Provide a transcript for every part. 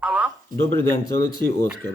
Алло? Добрий день, це Олексій Оскар.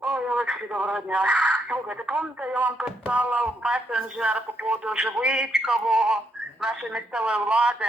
Ой, Олексій, доброго дня. Слухайте, пам'ятаєте, я вам писала в месенджер по поводу Живицького, нашої місцевої влади.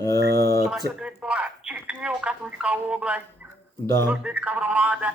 Е, це, тут відбуваємо Чеківка, Сумська область, да. Русицька громада.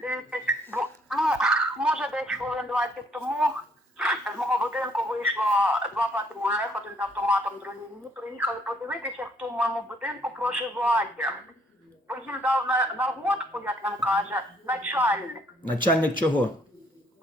Дивіться, бо, ну, може десь хвилин 20 тому з мого будинку вийшло два патрульних, один з автоматом, другий ні. Приїхали подивитися, хто в моєму будинку проживає. Бо їм дав на- нагодку, як нам каже, начальник. Начальник чого?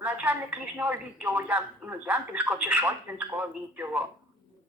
Начальник їхнього відділу, я, ну, Янківського чи Шостінського відділу.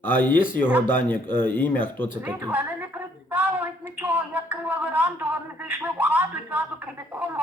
А є його дані, е, ім'я, хто це Від такий? мене не представились нічого, я відкрила веранду, вони зайшли в хату і зразу прямиком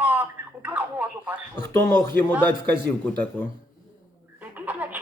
у прихожу пішли. Хто мог йому дати вказівку таку?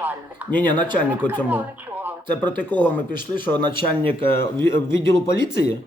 Начальник. Ні, ні, начальнику Не цьому. нічого. Це проти кого ми пішли, що начальник е, ві- відділу поліції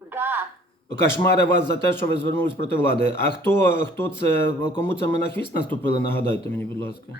Да. кошмари вас за те, що ви звернулись проти влади. А хто, хто це, кому це ми на хвіст наступили, нагадайте мені, будь ласка.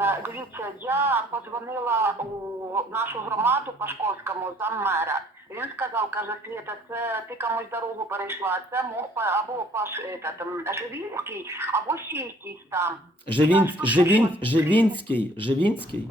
Е, Дивіться, я подзвонила у нашу громаду Пашковському заммера. Він сказав, каже, Світа, це ти комусь дорогу перейшла, це мог па- або Паш е, там, Живінський, або ще якийсь там. Живін, Живін, Живінський, Живінський.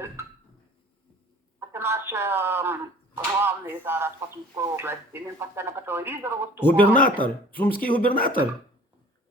Це наш ем, главний зараз по Київській області. Він постійно по телевізору виступає. Губернатор, сумський губернатор.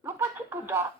Ну, по типу, да.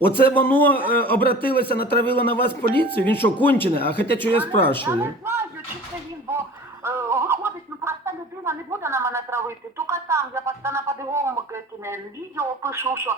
Оце воно е, обратилося, натравило на вас поліцію. Він що, кончене? А хоча що я Я не знаю, чи це він, бо е, виходить, ну проста людина не буде на мене травити. Тільки там я постійно по бігом відео пишу, що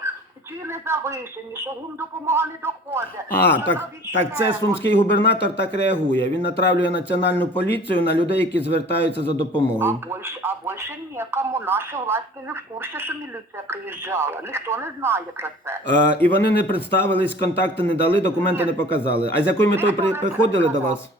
ціни завишені, що їм допомога не доходить. А, так, так це сумський губернатор так реагує. Він натравлює національну поліцію на людей, які звертаються за А допомогою. більше, а більше нікому. Наші власті не в курсі, що міліція приїжджала. Ніхто не знає про це. Е, і вони не представились, контакти не дали, документи не показали. А з якою метою при, приходили до вас?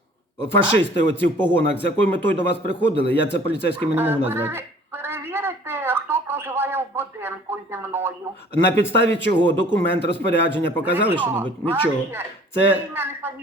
Фашисти оці в погонах, з якою метою до вас приходили? Я це поліцейськими не можу Е, назвати. переві- Перевірити, хто проживає в будинку зі мною. На підставі чого? Документ, розпорядження показали що-небудь? Нічого. Це.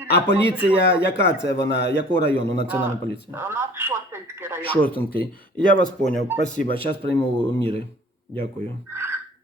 А поліція, яка це вона? Якого району національна Е, поліція? У нас Шостинський район. Шостинський. Я вас поняв. Спасибо. Зараз прийму міри. Дякую.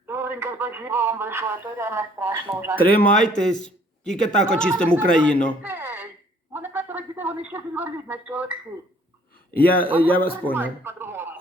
Добренько, спасибо вам большое. Это реально страшно уже. Тримайтесь. Тільки так очистимо Україну. У мене п'ятеро дітей, вони ще з інвалідністю, Олексій. Я, я вас понял.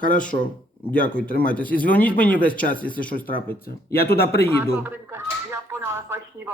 Хорошо. Дякую, тримайтесь. І дзвоніть мені весь час, якщо щось трапиться. Я туди А, приїду. Добренько, я поняла, спасибо.